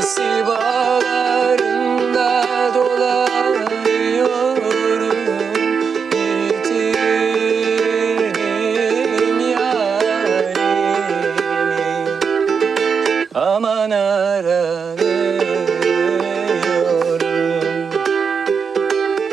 Sensi bağlarında dolanıyorum Yitirdim yarimi Aman aranıyorum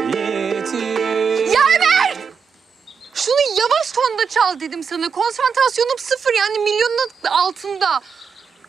Yitirdim Yerber! Şunu yavaş tonda çal dedim sana. Konsantrasyonum sıfır yani milyonun altında.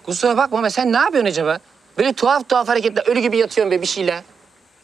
Kusura bakma ama sen ne yapıyorsun acaba? Böyle tuhaf tuhaf hareketler, ölü gibi yatıyorsun be bir şeyler.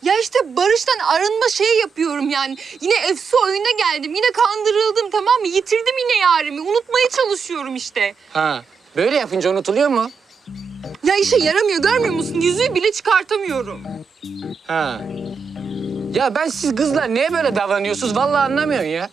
Ya işte Barış'tan arınma şey yapıyorum yani. Yine efsu oyuna geldim. Yine kandırıldım tamam mı? Yitirdim yine yarimi. Unutmaya çalışıyorum işte. Ha. Böyle yapınca unutuluyor mu? Ya işe yaramıyor görmüyor musun? Yüzüğü bile çıkartamıyorum. Ha. Ya ben siz kızlar niye böyle davranıyorsunuz? Vallahi anlamıyorum ya.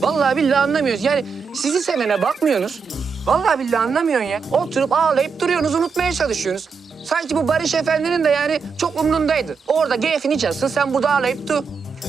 Vallahi billahi anlamıyoruz. Yani sizi sevene bakmıyorsunuz. Vallahi billahi anlamıyorsun ya. Oturup ağlayıp duruyorsunuz, unutmaya çalışıyorsunuz. Sanki bu Barış Efendi'nin de yani çok umrundaydı. Orada keyfini çalsın, sen burada ağlayıp dur.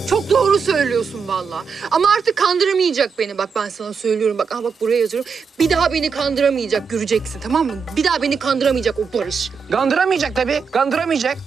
Çok doğru söylüyorsun vallahi. Ama artık kandıramayacak beni. Bak ben sana söylüyorum. Bak, aha bak buraya yazıyorum. Bir daha beni kandıramayacak. Göreceksin tamam mı? Bir daha beni kandıramayacak o Barış. Kandıramayacak tabii, kandıramayacak.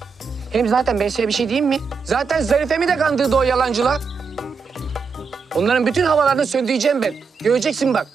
Hem zaten ben size bir şey diyeyim mi? Zaten Zarife'mi de kandırdı o yalancılar. Onların bütün havalarını söndüreceğim ben. Göreceksin bak.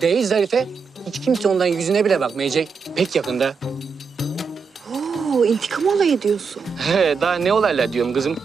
Değil Zarife, hiç kimse ondan yüzüne bile bakmayacak. Pek yakında. İntikam olayı diyorsun. He, daha ne olaylar diyorum kızım.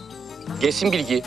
Gelsin bilgi.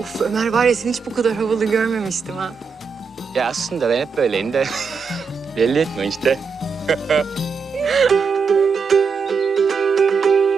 Of Ömer var ya seni hiç bu kadar havalı görmemiştim ha. Ya aslında ben hep böyleyim de belli etme işte.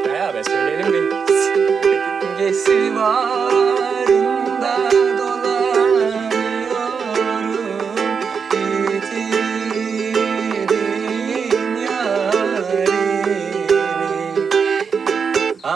Beraber söyleyelim mi? Gesi varında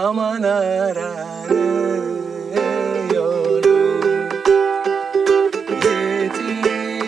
Aman aranıyorum Yitirdim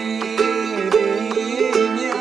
yarimi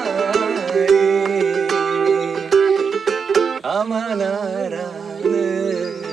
Aman aranıyorum